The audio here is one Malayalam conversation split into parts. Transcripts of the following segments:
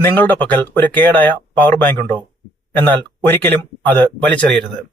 നിങ്ങളുടെ പക്കൽ ഒരു കേടായ പവർ ബാങ്ക് ഉണ്ടോ? എന്നാൽ ഒരിക്കലും അത് വലിച്ചെറിയരുത്.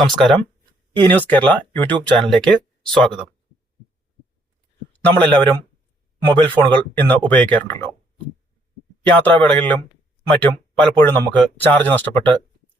നമസ്കാരം. ഈ ന്യൂസ് കേരള യൂട്യൂബ് ചാനലിലേക്ക് സ്വാഗതം. നമ്മളെല്ലാവരും മൊബൈൽ ഫോണുകൾ ഇന്ന് ഉപയോഗിക്കാറുണ്ടല്ലോ. യാത്രാവേളകളിലും മറ്റും പലപ്പോഴും നമുക്ക് ചാർജ് നഷ്ടപ്പെട്ട്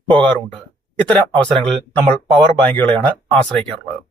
പോകാറുമുണ്ട് ഇത്തരം അവസരങ്ങളിൽ നമ്മൾ പവർ ബാങ്കുകളെയാണ് ആശ്രയിക്കാറുള്ളത്.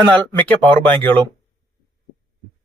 എന്നാൽ മിക്ക പവർ ബാങ്കുകളും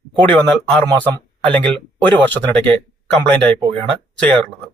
കൂടി വന്നാൽ ആറുമാസം അല്ലെങ്കിൽ ഒരു വർഷത്തിനിടയ്ക്ക് കംപ്ലൈന്റ് ആയി പോവുകയാണ് ചെയ്യാറുള്ളത്.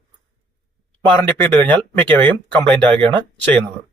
വാറന്റി പീരീഡ് കഴിഞ്ഞാൽ മിക്കവയും കംപ്ലൈന്റ് ആകുകയാണ് ചെയ്യുന്നത്.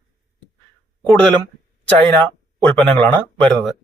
കൂടുതലും ചൈന ഉൽപ്പന്നങ്ങളാണ് വരുന്നത്.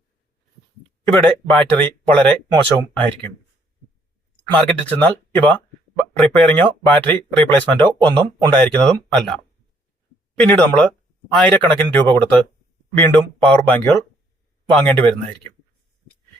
ഇവയുടെ ബാറ്ററി വളരെ മോശവും ആയിരിക്കും. മാർക്കറ്റിൽ ചെന്നാൽ ഇവ റിപ്പയറിങ്ങോ ബാറ്ററി റീപ്ലേസ്മെന്റോ ഒന്നും ഉണ്ടായിരിക്കുന്നതും അല്ല. പിന്നീട് നമ്മൾ ആയിരക്കണക്കിന് രൂപ കൊടുത്ത് വീണ്ടും പവർ ബാങ്കുകൾ വാങ്ങേണ്ടി വരുന്നതായിരിക്കും.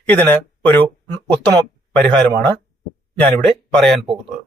ഇതിന് ഒരു ഉത്തമ പരിഹാരമാണ് ഞാനിവിടെ പറയാൻ പോകുന്നത്.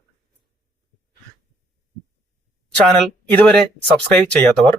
ചാനൽ ഇതുവരെ സബ്സ്ക്രൈബ് ചെയ്യാത്തവർ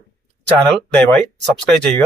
ചാനൽ ദയവായി സബ്സ്ക്രൈബ് ചെയ്യുക.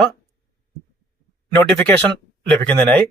നോട്ടിഫിക്കേഷൻ ലഭിക്കുന്നതിനായി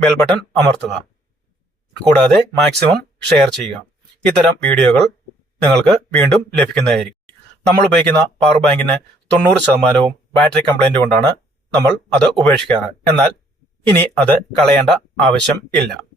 ബെൽ ബട്ടൺ അമർത്തുക. കൂടാതെ മാക്സിമം ഷെയർ ചെയ്യുക. ഇത്തരം വീഡിയോകൾ നിങ്ങൾക്ക് വീണ്ടും ലഭിക്കുന്നതായിരിക്കും. നമ്മൾ ഉപയോഗിക്കുന്ന പവർ ബാങ്കിന് തൊണ്ണൂറ് ശതമാനവും ബാറ്ററി കംപ്ലൈന്റ് കൊണ്ടാണ് നമ്മൾ അത് ഉപേക്ഷിക്കാറ്. എന്നാൽ ഇനി അത് കളയേണ്ട ആവശ്യം ഇല്ല.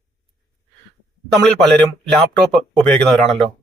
നമ്മളിൽ പലരും ലാപ്ടോപ്പ് ഉപയോഗിക്കുന്നവരാണല്ലോ.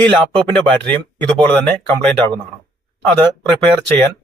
ഈ ലാപ്ടോപ്പിന്റെ ബാറ്ററിയും ഇതുപോലെ തന്നെ കംപ്ലൈന്റ് ആകുന്നതാണ്. അത് റിപ്പയർ ചെയ്യാൻ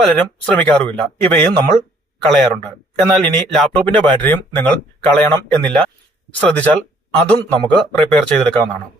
പലരും ശ്രമിക്കാറുമില്ല. ഇവയും നമ്മൾ കളയാറുണ്ട്. എന്നാൽ ഇനി ലാപ്ടോപ്പിന്റെ ബാറ്ററിയും നിങ്ങൾ കളയണം എന്നില്ല. ശ്രദ്ധിച്ചാൽ അതും നമുക്ക് റിപ്പയർ ചെയ്തെടുക്കാവുന്നതാണ്.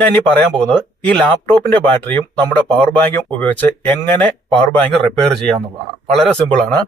ഞാൻ ഇനി പറയാൻ പോകുന്നത് ഈ ലാപ്ടോപ്പിന്റെ ബാറ്ററിയും നമ്മുടെ പവർ ബാങ്കും ഉപയോഗിച്ച് എങ്ങനെ പവർ ബാങ്ക് റിപ്പയർ ചെയ്യാമെന്നുള്ളതാണ് വളരെ സിമ്പിളാണ്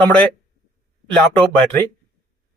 നമ്മുടെ ലാപ്ടോപ്പ് ബാറ്ററി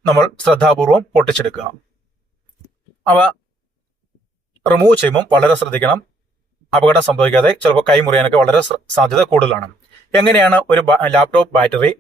നമ്മൾ ശ്രദ്ധാപൂർവം പൊട്ടിച്ചെടുക്കുക. അവ റിമൂവ് ചെയ്യുമ്പോൾ വളരെ ശ്രദ്ധിക്കണം. അപകടം സംഭവിക്കാതെ ചിലപ്പോൾ കൈ മുറിയാനൊക്കെ വളരെ സാധ്യത കൂടുതലാണ്. എങ്ങനെയാണ് ഒരു ലാപ്ടോപ്പ് ബാറ്ററി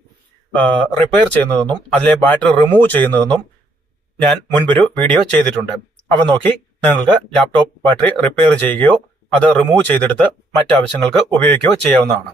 റിപ്പയർ ചെയ്യുന്നതെന്നും അതിലെ ബാറ്ററി റിമൂവ് ചെയ്യുന്നതെന്നും ഞാൻ മുൻപൊരു വീഡിയോ ചെയ്തിട്ടുണ്ട്. അവ നോക്കി നിങ്ങൾക്ക് ലാപ്ടോപ്പ് ബാറ്ററി റിപ്പയർ ചെയ്യുകയോ അത് റിമൂവ് ചെയ്തെടുത്ത് മറ്റാവശ്യങ്ങൾക്ക് ഉപയോഗിക്കുകയോ ചെയ്യാവുന്നതാണ്.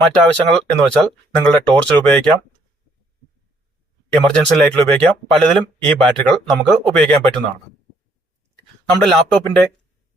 മറ്റാവശ്യങ്ങൾ എന്ന് വെച്ചാൽ നിങ്ങളുടെ ടോർച്ചിൽ ഉപയോഗിക്കാം എമർജൻസി ലൈറ്റിൽ ഉപയോഗിക്കാം. പലതിലും ഈ ബാറ്ററികൾ നമുക്ക് ഉപയോഗിക്കാൻ പറ്റുന്നതാണ്. നമ്മുടെ ലാപ്ടോപ്പിന്റെ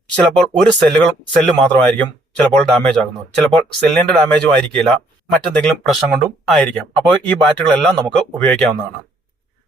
ചിലപ്പോൾ ഒരു സെല്ലുകൾ സെല്ല് മാത്രമായിരിക്കും ചിലപ്പോൾ ഡാമേജ് ആകുന്നത്. ചിലപ്പോൾ സെല്ലിന്റെ ഡാമേജും ആയിരിക്കില്ല. മറ്റെന്തെങ്കിലും പ്രശ്നം കൊണ്ടും ആയിരിക്കാം. അപ്പോൾ ഈ ബാറ്ററികളെല്ലാം നമുക്ക് ഉപയോഗിക്കാവുന്നതാണ്.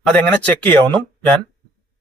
അതെങ്ങനെ ചെക്ക് ചെയ്യാമെന്നും ഞാൻ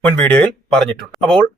മുൻ വീഡിയോയിൽ പറഞ്ഞിട്ടുണ്ട്. അപ്പോൾ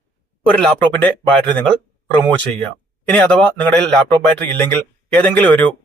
ഒരു ലാപ്ടോപ്പിന്റെ ബാറ്ററി നിങ്ങൾ റിമൂവ് ചെയ്യുക. ഇനി അഥവാ നിങ്ങളുടെ ലാപ്ടോപ്പ് ബാറ്ററി ഇല്ലെങ്കിൽ ഏതെങ്കിലും ഒരു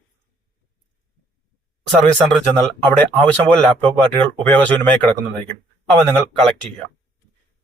സർവീസ് സെന്ററിൽ ചെന്നാൽ അവിടെ ആവശ്യം പോലെ ലാപ്ടോപ്പ് ബാറ്ററികൾ ഉപയോഗശൂന്യമായി കിടക്കുന്നതായിരിക്കും. അവ നിങ്ങൾ കളക്ട് ചെയ്യുക.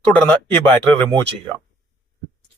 തുടർന്ന് ഈ ബാറ്ററി റിമൂവ് ചെയ്യുക.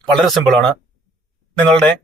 വളരെ സിമ്പിളാണ് നിങ്ങളുടെ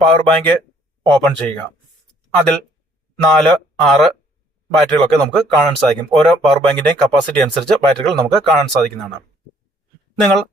പവർ ബാങ്ക് ഓപ്പൺ ചെയ്യുക. അതിൽ നാല് ആറ് ബാറ്ററികളൊക്കെ നമുക്ക് കാണാൻ സാധിക്കും. ഓരോ പവർ ബാങ്കിന്റെയും കപ്പാസിറ്റി അനുസരിച്ച് ബാറ്ററികൾ നമുക്ക് കാണാൻ സാധിക്കുന്നതാണ്. നിങ്ങൾ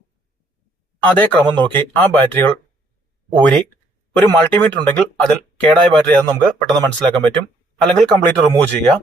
അതേ ക്രമം നോക്കി ആ ബാറ്ററികൾ ഊരി ഒരു മൾട്ടിമീറ്റർ ഉണ്ടെങ്കിൽ അതിൽ കേടായ ബാറ്ററി ആണെന്ന് നമുക്ക് പെട്ടെന്ന് മനസ്സിലാക്കാൻ പറ്റും. അല്ലെങ്കിൽ കംപ്ലീറ്റ് റിമൂവ് ചെയ്യുക.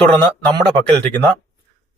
തുടർന്ന് നമ്മുടെ പക്കലിരിക്കുന്ന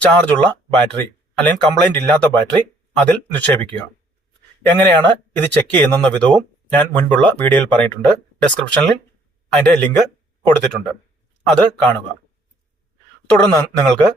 ചാർജുള്ള ബാറ്ററി അല്ലെങ്കിൽ കംപ്ലൈന്റ് ഇല്ലാത്ത ബാറ്ററി അതിൽ നിക്ഷേപിക്കുക. എങ്ങനെയാണ് ഇത് ചെക്ക് ചെയ്യുന്ന വിധവും ഞാൻ മുൻപുള്ള വീഡിയോയിൽ പറഞ്ഞിട്ടുണ്ട്. ഡിസ്ക്രിപ്ഷനിൽ അതിന്റെ ലിങ്ക് കൊടുത്തിട്ടുണ്ട്. അത് കാണുക. തുടർന്ന് നിങ്ങൾക്ക്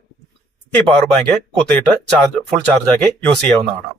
ഈ പവർ ബാങ്ക് കുത്തിയിട്ട് ചാർജ് ഫുൾ ചാർജാക്കി യൂസ് ചെയ്യാവുന്നതാണ്.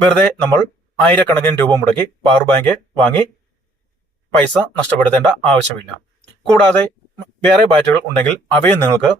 വെറുതെ നമ്മൾ ആയിരക്കണക്കിന് രൂപ മുടക്കി പവർ ബാങ്ക് വാങ്ങി പൈസ നഷ്ടപ്പെടുത്തേണ്ട ആവശ്യമില്ല. കൂടാതെ വേറെ ബാറ്ററികൾ ഉണ്ടെങ്കിൽ അവയും നിങ്ങൾക്ക്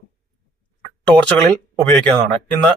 ടോർച്ചുകളിൽ ഉപയോഗിക്കാവുന്നതാണ്. ഇന്ന്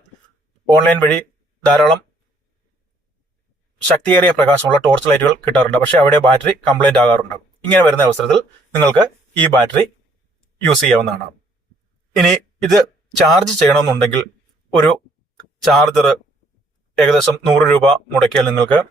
ഓൺലൈൻ വഴി ധാരാളം ശക്തിയേറിയ പ്രകാശമുള്ള ടോർച്ച് ലൈറ്റുകൾ കിട്ടാറുണ്ട്. പക്ഷേ അവിടെ ബാറ്ററി കംപ്ലൈന്റ് ആകാറുണ്ട്. ഇങ്ങനെ വരുന്ന അവസരത്തിൽ നിങ്ങൾക്ക് ഈ ബാറ്ററി യൂസ് ചെയ്യാവുന്നതാണ്. ഇനി ഇത് ചാർജ് ചെയ്യണമെന്നുണ്ടെങ്കിൽ ഒരു ചാർജർ ഏകദേശം നൂറ് രൂപ മുടക്കിയാൽ നിങ്ങൾക്ക്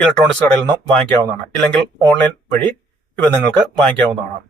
ഇലക്ട്രോണിക്സ് കടയിൽ നിന്നും വാങ്ങിക്കാവുന്നതാണ്. ഇല്ലെങ്കിൽ ഓൺലൈൻ വഴി ഇവ നിങ്ങൾക്ക് വാങ്ങിക്കാവുന്നതാണ്.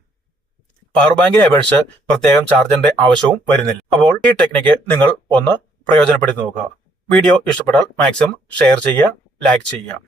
പവർ ബാങ്കിനെ അപേക്ഷിച്ച് പ്രത്യേകം ചാർജറിന്റെ ആവശ്യവും വരുന്നില്ല. അപ്പോൾ ഈ ടെക്നിക്ക് നിങ്ങൾ ഒന്ന് പ്രയോജനപ്പെടുത്തി നോക്കുക. വീഡിയോ ഇഷ്ടപ്പെട്ടാൽ മാക്സിമം ഷെയർ ചെയ്യുക ലൈക്ക് ചെയ്യുക.